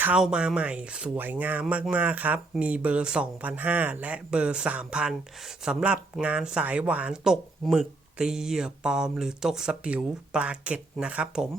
เข้ามาใหม่สวยงามมากๆครับ มีเบอร์ 2,500 และเบอร์ 3,000สำหรับงานสายหวานตกหมึกตีเหยื่อปลอม หรือตกสปิวปลาเก็ตนะครับผม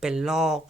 เป็นลอก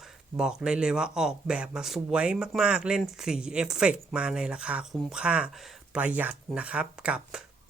บอกได้เลยว่าออกแบบมาสวยมากๆ เล่นสีเอฟเฟกต์มาในราคาคุ้มค่าประหยัดนะครับกับ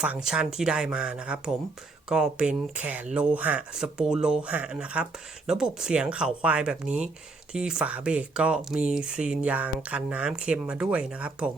ฟังก์ชันที่ได้มานะครับผมก็เป็นแขนโลหะ สปูโลหะนะครับ ระบบเสียงเข่าควายแบบนี้ที่ฝาเบรกก็มีซีนยางกันน้ำเค็มมาด้วยนะครับผม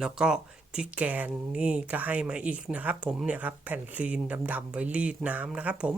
แล้วก็ที่แกนนี่ก็ให้มาอีกนะครับ ผมเนี่ยครับแผ่นซีนดำๆไว้รีดน้ำนะครับ ผม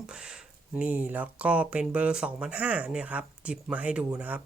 นี่แล้วก็เป็นเบอร์2005เนี่ยครับหยิบมาให้ดูนะครับ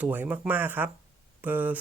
สวยมากๆครับ เบอร์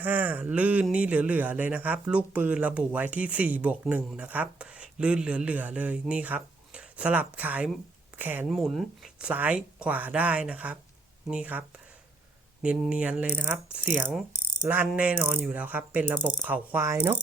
2005 ลื่นนี่เหลือ ๆ เลยนะครับ ลูกปืนระบุไว้ที่ 4 บวก 1 นะครับ ลื่นเหลือ ๆ เลยนี่ครับ สลับขายแขนหมุนซ้ายขวาได้นะครับ นี่ครับ เนียน ๆ เลยนะครับ เสียงลั่นแน่นอนอยู่แล้วครับ เป็นระบบเข่าควายเนาะ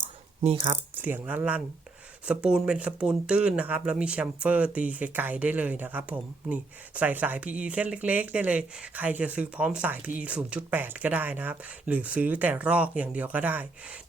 นี่ครับ เสียงลั่นๆ สปูลเป็นสปูลตื้นนะครับ แล้วมีแชมเฟอร์ตีไกลๆได้เลยนะครับผมนี่ใส่สาย PE เส้นเล็ก ๆ ได้เลย ใครจะซื้อพร้อมสาย PE 0.8 ก็ได้นะครับ หรือซื้อแต่รอกอย่างเดียวก็ได้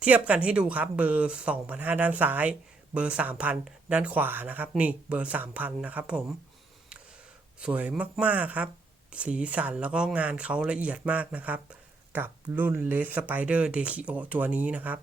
เทียบกันให้ดูครับเบอร์ 2,500 ด้านซ้าย เบอร์ 3,000 ด้านขวานะครับ นี่เบอร์ 3,000 นะครับผม สวยมากๆครับ สีสันแล้วก็งานเขาละเอียดมากนะครับ กับรุ่น Red Spider d e k i o ตัวนี้นะครับ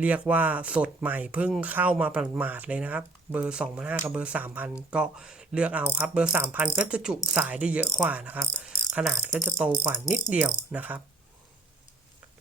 เรียกว่าสดใหม่เพิ่งเข้ามาประมาดเลยนะครับ เบอร์2,500กับเบอร์ 3,000 ก็เลือกเอาครับ เบอร์ 3,000 ก็จะจุสายได้เยอะกว่านะครับ ขนาดก็จะโตกว่านิดเดียวนะครับ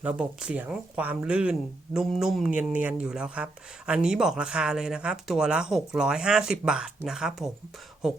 ระบบเสียงความลื่นนุ่มๆเนียนๆ อยู่แล้วครับ อันนี้บอกราคาเลยนะครับ ตัวละ 650 บาทนะครับผม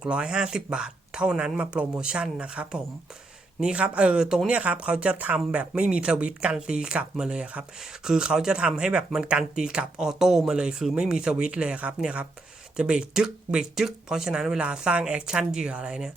650 บาท เท่านั้นมาโปรโมชั่นนะครับผม นี่ครับเออตรงเนี้ยครับเขาจะทำแบบไม่มีสวิตช์กันตีกลับมาเลยครับ คือเขาจะทำให้แบบมันกันตีกลับออโต้มาเลย คือไม่มีสวิตช์เลยครับเนี่ยครับจะเบรกจึกเบรกจึก เพราะฉะนั้นเวลาสร้างแอคชั่นเหยื่ออะไรเนี่ย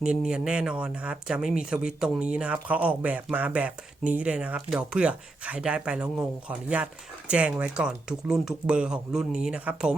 เนียนๆแน่นอนนะครับ จะไม่มีสวิต์ตรงนี้นะครับ เขาออกแบบมาแบบนี้เลยนะครับ เดี๋ยวเพื่อใครได้ไปแล้วงงขออนุญาตแจ้งไว้ก่อนทุกรุ่นทุกเบอร์ของรุ่นนี้นะครับผม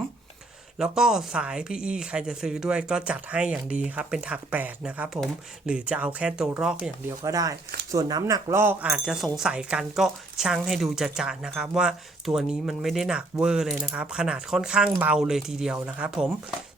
แล้วก็สาย PE ใครจะซื้อด้วยก็จัดให้อย่างดีครับ เป็นถัก 8 นะครับผม หรือจะเอาแค่ตัวรอกอย่างเดียวก็ได้ ส่วนน้ำหนักลอกอาจจะสงสัยกันก็ช่างให้ดูจะจะๆนะครับว่าตัวนี้มันไม่ได้หนักเวอร์เลยนะครับ ขนาดค่อนข้างเบาเลยทีเดียวนะครับผม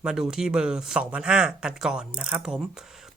มาดูที่เบอร์2005กันก่อนนะครับผม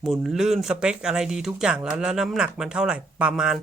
หมุนลื่นสเปคอะไรดีทุกอย่างแล้วแล้วน้ำหนักมันเท่าไหร่ประมาณ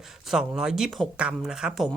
226 กรัมนะครับผม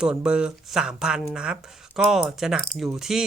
ส่วนเบอร์ 3,000 นะครับ ก็จะหนักอยู่ที่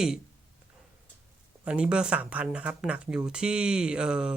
อันนี้เบอร์3,000นะครับ หนักอยู่ที่เอ่อ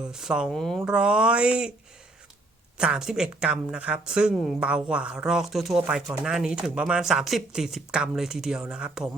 231กรัมนะครับ ซึ่งเบากว่ารอกทั่ว ๆ ไปก่อนหน้านี้ถึงประมาณ30-40กรัมเลยทีเดียวนะครับผม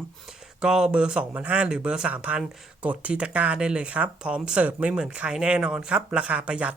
ก็เบอร์2,500หรือเบอร์ 3,000 กดที่ตะกร้าได้เลยครับ พร้อมเสิร์ฟไม่เหมือนใครแน่นอนครับ ราคาประหยัด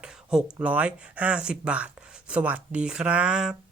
650 บาท สวัสดีครับ